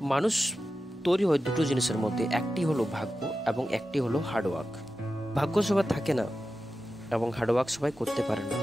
মানুষ তৈরি হয় দুটো জিনিসের মধ্যে। একটি হলো ভাগ্য এবং একটি হলো হার্ডওয়ার্ক ভাগ্য সবার থাকে না এবং হার্ডওয়ার্ক সবাই করতে পারে না।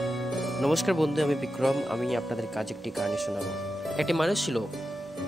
নমস্কার বন্ধু, আমি বিক্রম। আমি আপনাদের কাজ একটি কাহিনী শোনাবো। একটি মানুষ ছিল,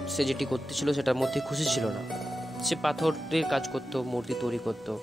সে যেটি করতেছিল সেটার মধ্যে খুশি ছিল না। সে পাথরের কাজ করত, মূর্তি তৈরি করত।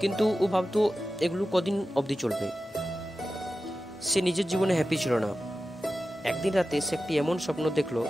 কিন্তু ও ভাবতো, এগুলো কদিন অবধি চলবে? সে নিজের জীবনে হ্যাপি ছিল না। একদিন রাতে সে একটি এমন স্বপ্ন দেখল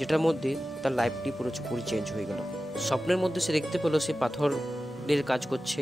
যেটার মধ্যে তার লাইফটি পুরোপুরি চেঞ্জ হয়ে গেল। স্বপ্নের মধ্যে সে দেখতে পেল সে পাথরের কাজ করছে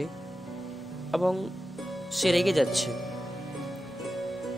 এবং সে রেগে যাচ্ছে।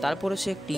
তারপরে সে একটি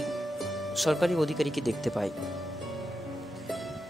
সরকারি অধিকারীকে দেখতে পায়।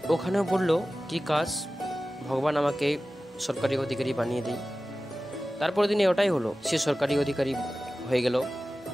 ওখানেও বলল, কি কাজ? ভগবান আমাকে সরকারি অধিকারী বানিয়ে দিই তারপরের দিনে ওটাই হলো, সে সরকারি অধিকারী হয়ে গেল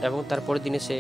এবং তারপরের দিনে সে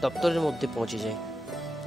দপ্তরের মধ্যে পৌঁছে যায়।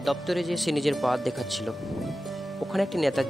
দপ্তরে যে সে নিজের পা দেখাচ্ছিল। ওখানে একটি নেতা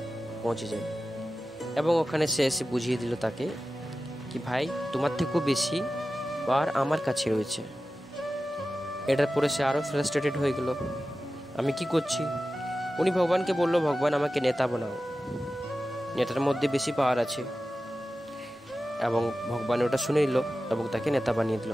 পৌঁছে যায় এবং ওখানে সে এসে বুঝিয়ে দিল তাকে কি, ভাই, তোমার থেকেও বেশি বার আমার কাছে রয়েছে। এটার পরে সে আরও ফ্রাস্ট্রেটেড হয়ে গেল। আমি কি করছি? উনি ভগবানকে বলল, ভগবান, আমাকে নেতা বানাও। নেতার মধ্যে বেশি পাওয়ার আছে। এবং ভগবান ওটা শুনে নিল এবং তাকে নেতা বানিয়ে দিল।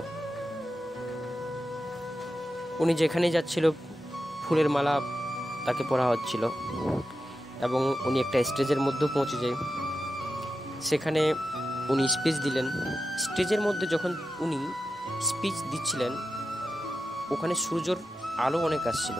উনি যেখানে যাচ্ছিল ফুলের মালা তাকে পরা হচ্ছিল এবং উনি একটা স্টেজের মধ্যেও পৌঁছে যায়। সেখানে উনি স্পিচ দিলেন। স্টেজের মধ্যে যখন উনি স্পিচ দিচ্ছিলেন, ওখানে সূর্যর আলো অনেক আসছিল।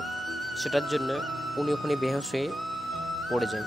সেটার জন্য উনি ওখানে বেহস হয়ে পড়ে যায়।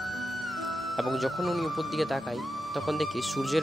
এবং যখন উনি উপর দিকে তাকায়, তখন দেখি সূর্যের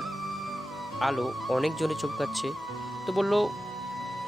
আলো অনেক জোরে চমকাচ্ছে। তো বলল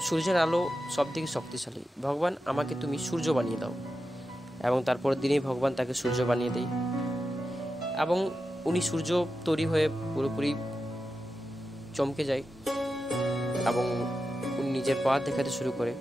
সূর্যের আলো সব থেকে শক্তিশালী। ভগবান, আমাকে তুমি সূর্য বানিয়ে দাও। এবং তারপরের দিনেই ভগবান তাকে সূর্য বানিয়ে দেয়। এবং উনি সূর্য তৈরি হয়ে পুরোপুরি চমকে যায় এবং উনি নিজের পা দেখাতে শুরু করে।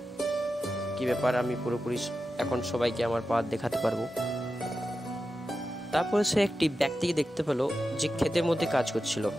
কি ব্যাপার, আমি পুরোপুরি এখন সবাইকে আমার পা দেখাতে পারব? তারপরে সে একটি ব্যক্তিকে দেখতে পেল যে ক্ষেতের মধ্যে কাজ করছিল।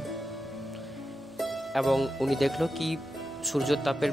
এবং উনি দেখল কি সূর্যের তাপের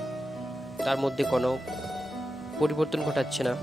তার মধ্যে কোনো পরিবর্তন ঘটাচ্ছে না।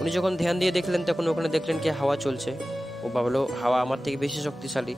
উনি যখন ধ্যান দিয়ে দেখলেন, তখন ওখানে দেখলেন কি হাওয়া চলছে। ও ভাবলো, হাওয়া আমার থেকে বেশি শক্তিশালী।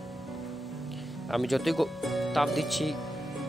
আমি যতই তাপ দিচ্ছি,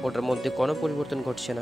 ওটার মধ্যে কোনো পরিবর্তন ঘটছে না।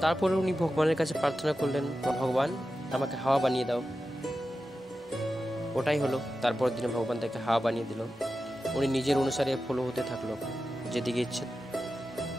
তারপরে উনি ভগবানের কাছে প্রার্থনা করলেন ভগবান, আমাকে হাওয়া বানিয়ে দাও। ওটাই হলো। তারপর দিনে ভগবান তাকে হাওয়া বানিয়ে দিল। উনি নিজের অনুসারে ফলো হতে থাকল। যেদিকে ইচ্ছে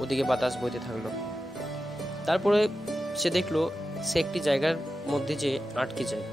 ওদিকে বাতাস বইতে থাকল। তারপরে সে দেখল সে একটি জায়গার মধ্যে যে আটকে যায়।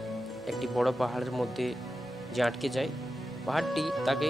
একটি বড় পাহাড়ের মধ্যে যে আটকে যায়, পাহাড়টি তাকে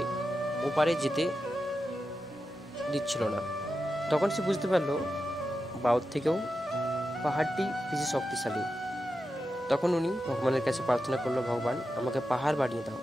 ওপারে যেতে দিচ্ছিল না। তখন সে বুঝতে পারল বাউর থেকেও পাহাড়টি বেশি শক্তিশালী। তখন উনি ভগবানের কাছে প্রার্থনা করল, ভগবান, আমাকে পাহাড় বানিয়ে দাও।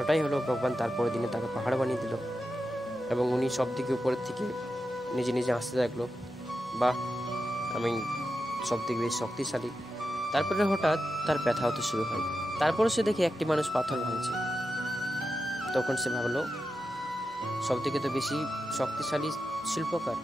ওটাই হলো ভগবান তারপরের দিনে তাকে পাহাড় বানিয়ে দিল। এবং উনি সব দিকে উপরের থেকে নিজে নিজে আসতে থাকল। বা আমি সব থেকে বেশি শক্তিশালী। তারপরে হঠাৎ তার ব্যথা হতে শুরু হয়। তারপরে সে দেখে একটি মানুষ পাথর ভাঙছে। তখন সে ভাবলো, সব থেকে তো বেশি শক্তিশালী শিল্পকার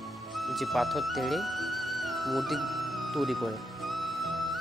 যে পাথর তেড়ে মূর্তি তৈরি করে।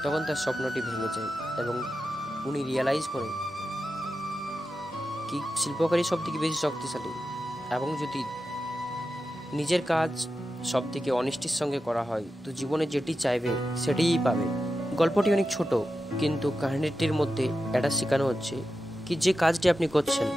তখন তার স্বপ্নটি ভেঙে যায় এবং উনি রিয়েলাইজ করে কি শিল্পকারই সব থেকে বেশি শক্তিশালী। এবং যদি নিজের কাজ সব থেকে অনিষ্টির সঙ্গে করা হয়। তো জীবনে যেটি চাইবে, সেটিই পাবে। গল্পটি অনেক ছোট, কিন্তু কাহিনীটির মধ্যে এটা শেখানো হচ্ছে কি যে কাজটি আপনি করছেন,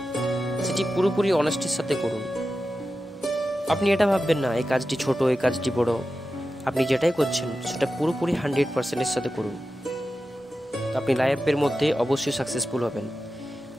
সেটি পুরোপুরি অনেস্টির সাথে করুন। আপনি এটা ভাববেন না, এই কাজটি ছোট, এই কাজটি বড়। আপনি যেটাই করছেন, সেটা পুরোপুরি হান্ড্রেড পার্সেন্টের সাথে করুন। আপনি লাইফের মধ্যে অবশ্যই সাকসেসফুল হবেন।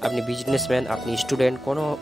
আপনি বিজনেসম্যান আপনি স্টুডেন্ট কোনো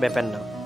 ব্যাপার না।